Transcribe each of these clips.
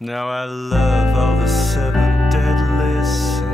Now I love all the seven deadly sins.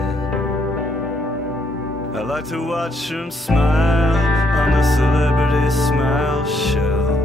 I like to watch them smile on the Celebrity Smile Show.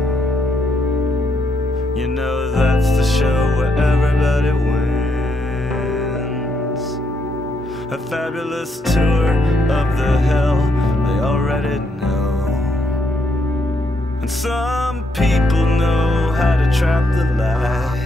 You know that's the show where everybody wins. A fabulous tour of the hell they already know. And some people know how to trap the light.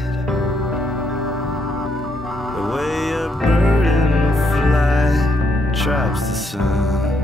Sun.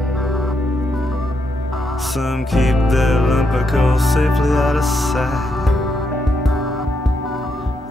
Some keep their lump of coal safely out of sight.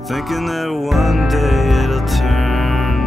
Thinking that one day it'll turn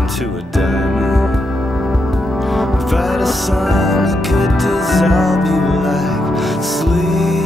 into a diamond. If I had a song that could dissolve you like sleep,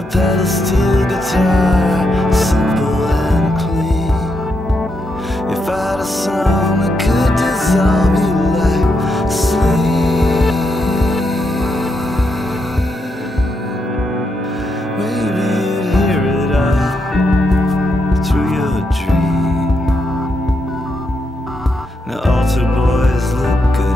a pedal steel guitar,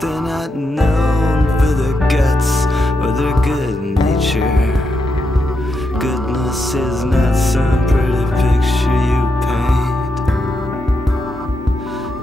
they're not known for their guts or their good nature. Goodness is not some pretty picture you paint.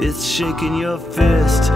It's shaking your fist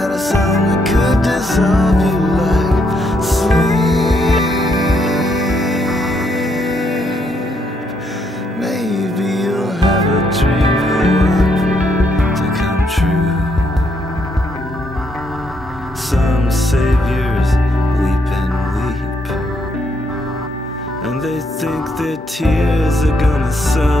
think their tears are gonna sew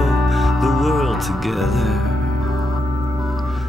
the world together.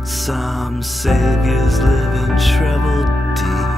Some saviors live in trouble deep,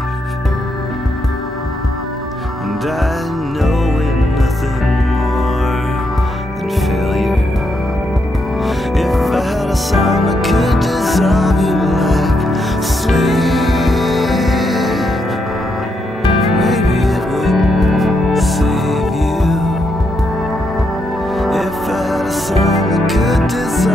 and I